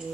e,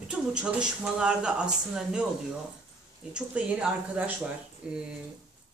bütün bu çalışmalarda aslında ne oluyor? E, çok da yeni arkadaş var. E,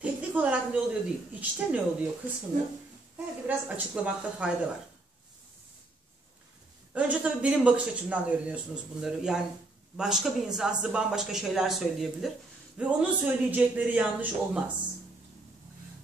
teknik olarak ne oluyor değil, içte ne oluyor kısmını belki biraz açıklamakta fayda var. Önce tabii benim bakış açımdan öğreniyorsunuz bunları. Yani başka bir insan size bambaşka şeyler söyleyebilir ve onun söyleyecekleri yanlış olmaz.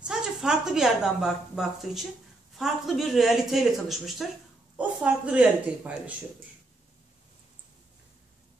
Sadece farklı bir yerden bak- baktığı için farklı bir realiteyle tanışmıştır. O farklı realiteyi paylaşıyordur.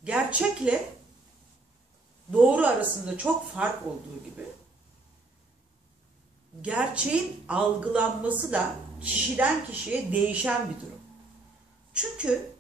Gerçekle doğru arasında çok fark olduğu gibi gerçeğin algılanması da kişiden kişiye değişen bir durum. Çünkü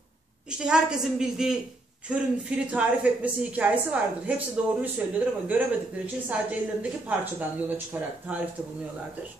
işte herkesin bildiği körün fili tarif etmesi hikayesi vardır. Hepsi doğruyu söylüyordur ama göremedikleri için sadece ellerindeki parçadan yola çıkarak tarifte bulunuyorlardır.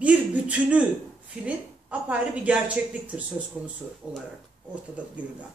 Bir bütünü filin apayrı bir gerçekliktir söz konusu olarak ortada görülen.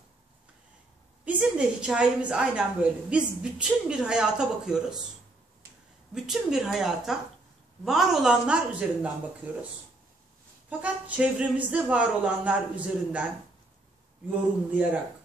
Bizim de hikayemiz aynen böyle. Biz bütün bir hayata bakıyoruz. Bütün bir hayata var olanlar üzerinden bakıyoruz. Fakat çevremizde var olanlar üzerinden yorumlayarak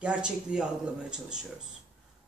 gerçekliği algılamaya çalışıyoruz.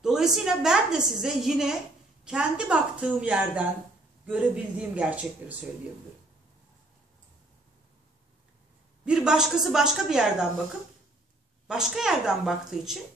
Dolayısıyla ben de size yine kendi baktığım yerden görebildiğim gerçekleri söyleyebilirim. Bir başkası başka bir yerden bakıp başka yerden baktığı için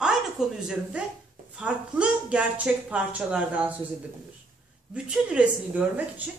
aynı konu üzerinde farklı gerçek parçalardan söz edebilir. Bütün resmi görmek için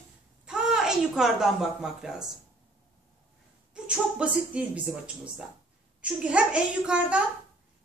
ta en yukarıdan bakmak lazım. Bu çok basit değil bizim açımızdan. Çünkü hem en yukarıdan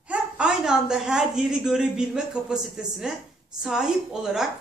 hem aynı anda her yeri görebilme kapasitesine sahip olarak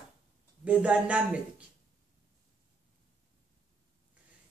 bedenlenmedik.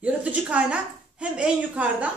Yaratıcı kaynak hem en yukarıdan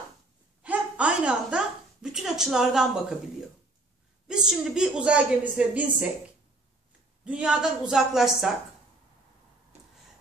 hem aynı anda bütün açılardan bakabiliyor. Biz şimdi bir uzay gemisine binsek, dünyadan uzaklaşsak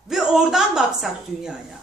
ve oradan baksak dünyaya,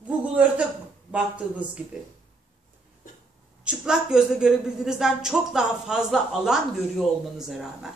Google Earth'e baktığımız gibi, çıplak gözle görebildiğinizden çok daha fazla alan görüyor olmanıza rağmen,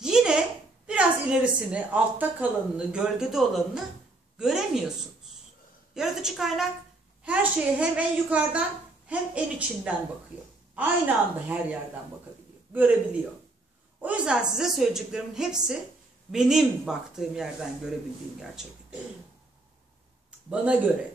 yine biraz ilerisini, altta kalanını, gölgede olanını göremiyorsunuz. Yaratıcı kaynak her şeye hem en yukarıdan hem en içinden bakıyor. Aynı anda her yerden bakabiliyor, görebiliyor. O yüzden size söyleyeceklerimin hepsi benim baktığım yerden görebildiğim gerçeklik. Bana göre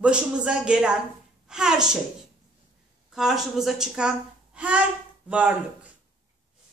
başımıza gelen her şey, karşımıza çıkan her varlık,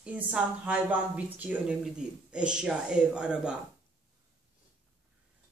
insan, hayvan, bitki önemli değil, eşya, ev, araba,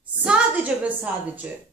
sadece ve sadece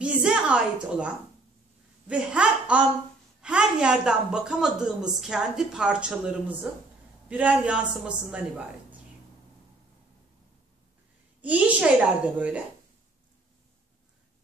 bize ait olan ve her an her yerden bakamadığımız kendi parçalarımızın birer yansımasından ibarettir. İyi şeyler de böyle,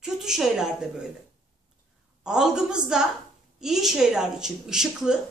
kötü şeyler de böyle. Algımızda iyi şeyler için ışıklı,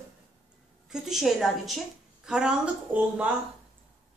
kötü şeyler için karanlık olma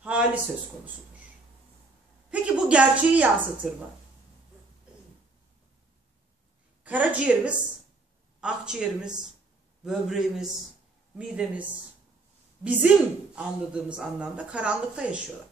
hali söz konusudur. Peki bu gerçeği yansıtır mı? Karaciğerimiz, akciğerimiz, böbreğimiz, midemiz bizim anladığımız anlamda karanlıkta yaşıyorlar.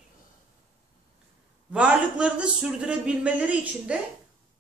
Varlıklarını sürdürebilmeleri için de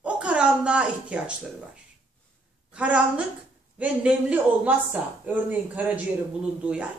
o karanlığa ihtiyaçları var. Karanlık ve nemli olmazsa örneğin karaciğerin bulunduğu yer,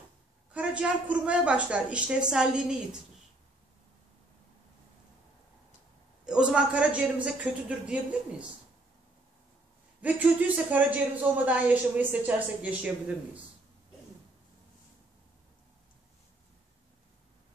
karaciğer kurumaya başlar, işlevselliğini yitirir. E o zaman karaciğerimize kötüdür diyebilir miyiz? Ve kötüyse karaciğerimiz olmadan yaşamayı seçersek yaşayabilir miyiz?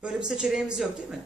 Böyle bir seçeneğimiz yok değil mi?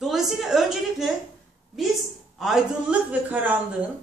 Dolayısıyla öncelikle biz aydınlık ve karanlığın,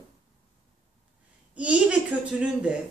iyi ve kötünün de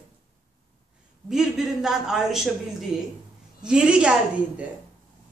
birbirinden ayrışabildiği, yeri geldiğinde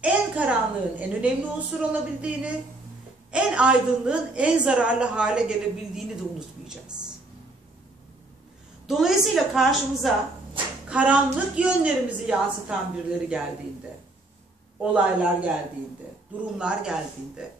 en karanlığın en önemli unsur olabildiğini, en aydınlığın en zararlı hale gelebildiğini de unutmayacağız. Dolayısıyla karşımıza karanlık yönlerimizi yansıtan birileri geldiğinde, olaylar geldiğinde, durumlar geldiğinde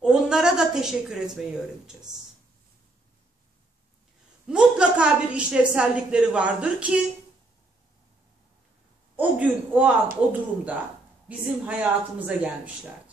onlara da teşekkür etmeyi öğreneceğiz. Mutlaka bir işlevsellikleri vardır ki o gün, o an, o durumda bizim hayatımıza gelmişlerdir.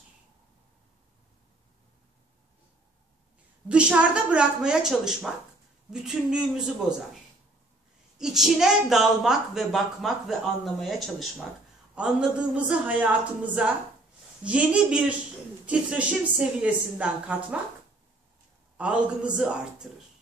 Dışarıda bırakmaya çalışmak bütünlüğümüzü bozar. İçine dalmak ve bakmak ve anlamaya çalışmak, anladığımızı hayatımıza yeni bir titreşim seviyesinden katmak algımızı arttırır.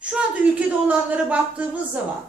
Şu anda ülkede olanlara baktığımız zaman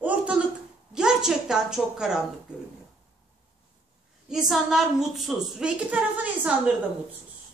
ortalık gerçekten çok karanlık görünüyor. İnsanlar mutsuz ve iki tarafın insanları da mutsuz.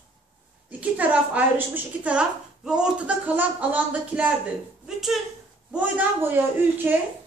İki taraf ayrışmış iki taraf ve ortada kalan alandakiler de bütün boydan boya ülke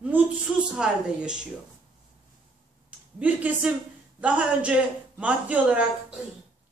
mutsuz halde yaşıyor. Bir kesim daha önce maddi olarak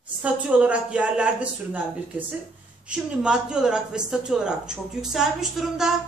statü olarak yerlerde sürünen bir kesim şimdi maddi olarak ve statü olarak çok yükselmiş durumda.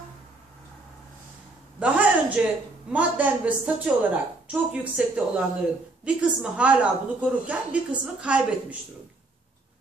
Daha önce madden ve statü olarak çok yüksekte olanların bir kısmı hala bunu korurken bir kısmı kaybetmiş durumda.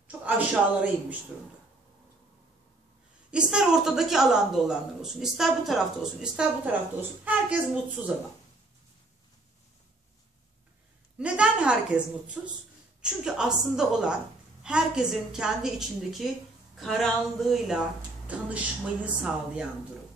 Çok aşağılara inmiş durumda. İster ortadaki alanda olanlar olsun, ister bu tarafta olsun, ister bu tarafta olsun. Herkes mutsuz ama. Neden herkes mutsuz? Çünkü aslında olan herkesin kendi içindeki karanlığıyla tanışmayı sağlayan durumdur.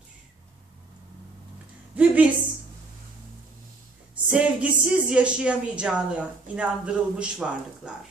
Ve biz sevgisiz yaşayamayacağına inandırılmış varlıklar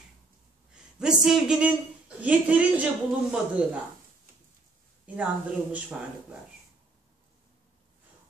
ve sevginin yeterince bulunmadığına inandırılmış varlıklar.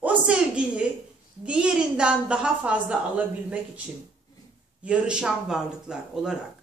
O sevgiyi diğerinden daha fazla alabilmek için yarışan varlıklar olarak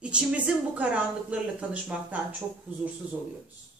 içimizin bu karanlıklarıyla tanışmaktan çok huzursuz oluyoruz.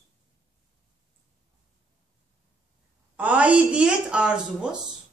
Aidiyet arzumuz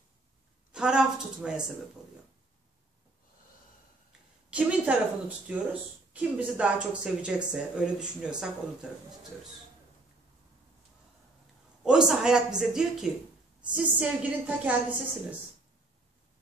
taraf tutmaya sebep oluyor. Kimin tarafını tutuyoruz? Kim bizi daha çok sevecekse, öyle düşünüyorsak onun tarafını tutuyoruz. Oysa hayat bize diyor ki, siz sevginin ta kendisisiniz.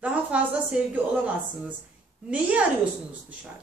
Daha fazla sevgi olamazsınız. Neyi arıyorsunuz dışarıda?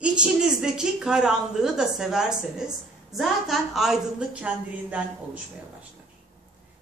İçinizdeki karanlığı da severseniz zaten aydınlık kendiliğinden oluşmaya başlar.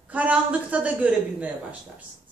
Karanlıkta da görebilmeye başlarsınız.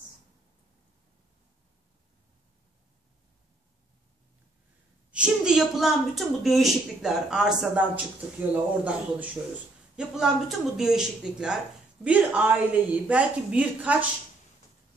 Şimdi yapılan bütün bu değişiklikler, arsadan çıktık yola, oradan konuşuyoruz. Yapılan bütün bu değişiklikler bir aileyi belki birkaç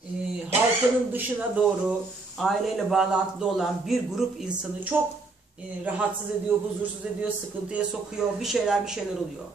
e, halkının dışına doğru aileyle bağlantıda olan bir grup insanı çok e, rahatsız ediyor, huzursuz ediyor, sıkıntıya sokuyor, bir şeyler bir şeyler oluyor.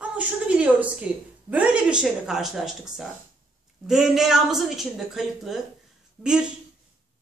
Ama şunu biliyoruz ki böyle bir şeyle karşılaştıksa DNA'mızın içinde kayıtlı bir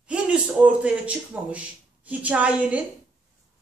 henüz ortaya çıkmamış hikayenin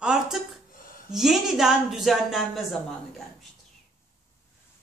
artık yeniden düzenlenme zamanı gelmiştir.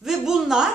Ve bunlar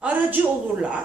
aracı olurlar.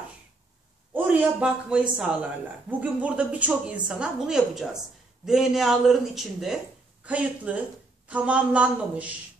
Oraya bakmayı sağlarlar. Bugün burada birçok insana bunu yapacağız. DNA'ların içinde kayıtlı, tamamlanmamış,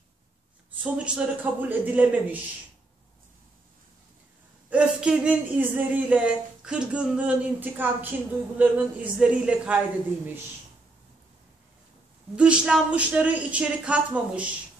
sonuçları kabul edilememiş, öfkenin izleriyle, kırgınlığın, intikam, kin duygularının izleriyle kaydedilmiş, dışlanmışları içeri katmamış,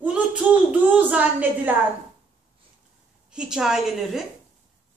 unutulduğu zannedilen hikayelerin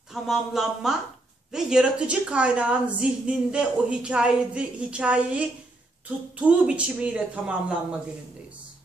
tamamlanma ve yaratıcı kaynağın zihninde o hikayede, hikayeyi tuttuğu biçimiyle tamamlanma günündeyiz.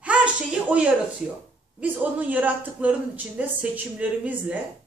Her şeyi o yaratıyor. Biz onun yarattıklarının içinde seçimlerimizle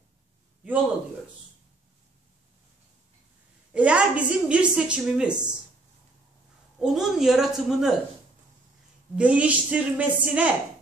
yol alıyoruz. Eğer bizim bir seçimimiz onun yaratımını değiştirmesine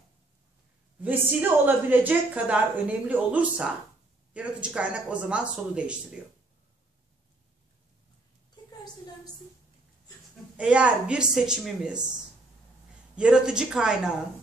vesile olabilecek kadar önemli olursa yaratıcı kaynak o zaman sonu değiştiriyor. Tekrar söyler misin? Eğer bir seçimimiz yaratıcı kaynağın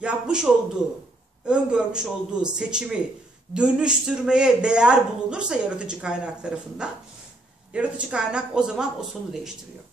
yapmış olduğu, öngörmüş olduğu seçimi dönüştürmeye değer bulunursa yaratıcı kaynak tarafından yaratıcı kaynak o zaman o sonu değiştiriyor.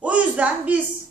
O yüzden biz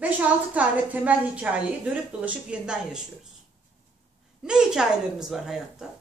5-6 tane temel hikayeyi dönüp dolaşıp yeniden yaşıyoruz. Ne hikayelerimiz var hayatta?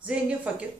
Zengin fakir,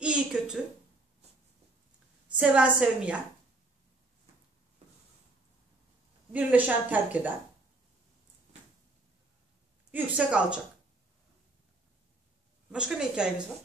iyi kötü, seven sevmeyen, birleşen terk eden, yüksek alçak. Başka ne hikayemiz var?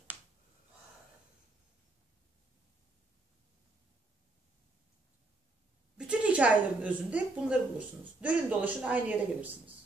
Bütün hikayelerin özünde bunları bulursunuz. Dönün dolaşın aynı yere gelirsiniz.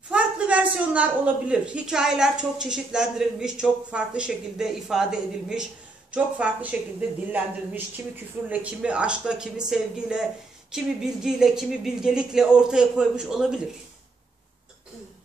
Farklı versiyonlar olabilir. Hikayeler çok çeşitlendirilmiş, çok farklı şekilde ifade edilmiş, çok farklı şekilde dillendirilmiş. Kimi küfürle, kimi aşkla, kimi sevgiyle, kimi bilgiyle, kimi bilgelikle ortaya koymuş olabilir.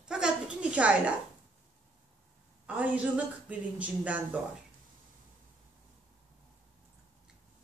Fakat bütün hikayeler ayrılık bilincinden doğar.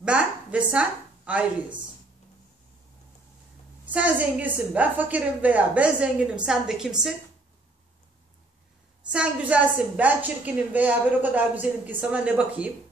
Ben ve sen ayrıyız. Sen zenginsin, ben fakirim veya ben zenginim, sen de kimsin? Sen güzelsin, ben çirkinim veya ben o kadar güzelim ki sana ne bakayım?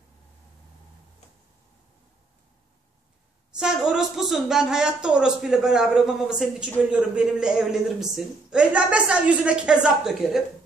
Sen orospusun, ben hayatta orospuyla beraber olmam ama senin için ölüyorum, benimle evlenir misin? Evlenmezsen yüzüne kezap dökerim.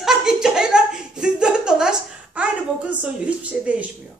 Hikayeler dön dolaş aynı bokun soyu, hiçbir şey değişmiyor.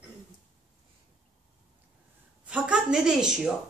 Fakat ne değişiyor?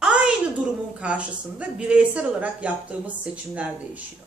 Aynı durumun karşısında bireysel olarak yaptığımız seçimler değişiyor.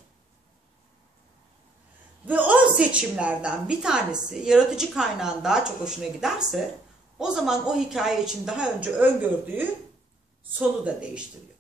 Ve o seçimlerden bir tanesi yaratıcı kaynağın daha çok hoşuna giderse o zaman o hikaye için daha önce öngördüğü sonu da değiştiriyor.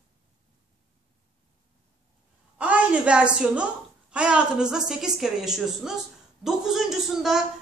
Aynı versiyonu hayatınızda 8 kere yaşıyorsunuz. Dokuzuncusunda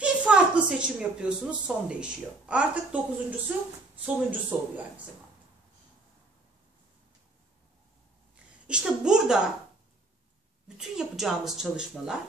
bir farklı seçim yapıyorsunuz, son değişiyor. Artık dokuzuncusu sonuncusu oluyor aynı zamanda. İşte burada bütün yapacağımız çalışmalar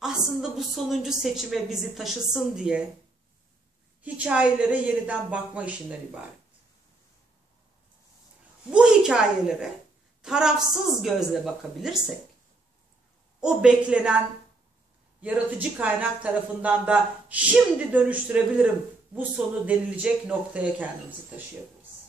aslında bu sonuncu seçime bizi taşısın diye hikayelere yeniden bakma işinden ibaret. Bu hikayelere tarafsız gözle bakabilirsek o beklenen yaratıcı kaynak tarafından da şimdi dönüştürebilirim bu sonu denilecek noktaya kendimizi taşıyabiliriz.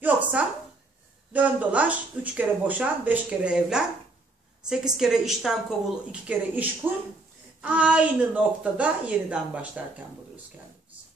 Yoksa dön dolaş, üç kere boşan, beş kere evlen, sekiz kere işten kovul, iki kere iş kur, aynı noktada yeniden başlarken buluruz kendimizi.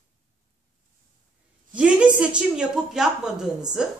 Yeni seçim yapıp yapmadığınızı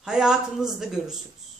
hayatınızda görürsünüz.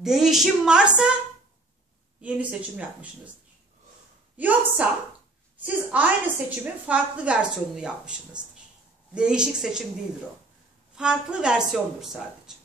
Değişim varsa yeni seçim yapmışsınızdır. Yoksa siz aynı seçimin farklı versiyonunu yapmışsınızdır. Değişik seçim değildir o. Farklı versiyondur sadece.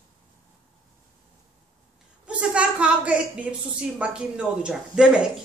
Bu sefer kavga etmeyeyim, susayım bakayım ne olacak demek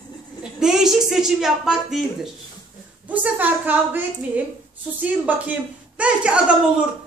değişik seçim yapmak değildir. Bu sefer kavga etmeyeyim, susayım bakayım belki adam olur.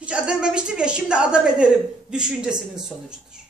Hiç adam dememiştim ya şimdi adam ederim düşüncesinin sonucudur.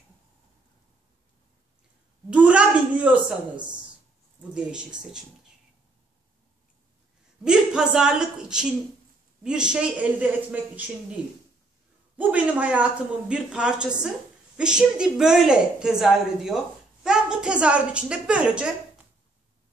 Durabiliyorsanız bu değişik seçimdir. Bir pazarlık için bir şey elde etmek için değil. Bu benim hayatımın bir parçası ve şimdi böyle tezahür ediyor. Ben bu tezahürün içinde böylece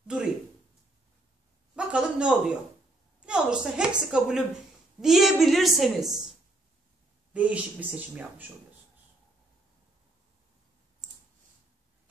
durayım. Bakalım ne oluyor. Ne olursa hepsi kabulüm diyebilirseniz değişik bir seçim yapmış oluyorsunuz.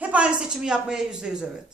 Hep aynı seçimi yapmaya yüzde yüz evet.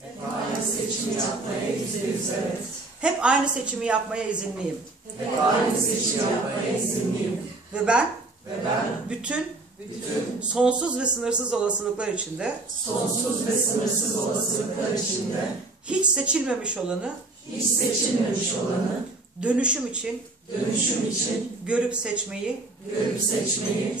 Hep aynı seçimi yapmaya yüzde yüz evet. Hep aynı seçimi yapmaya izinliyim. Hep aynı seçimi yapmaya izinliyim. Ve ben Ve ben bütün bütün sonsuz ve sınırsız olasılıklar içinde sonsuz ve sınırsız olasılıklar içinde hiç seçilmemiş olanı hiç seçilmemiş olanı dönüşüm için dönüşüm için görüp seçmeyi görüp seçmeyi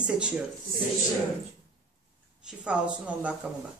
seçiyorum. seçiyorum. Şifa olsun 10 dakika mola.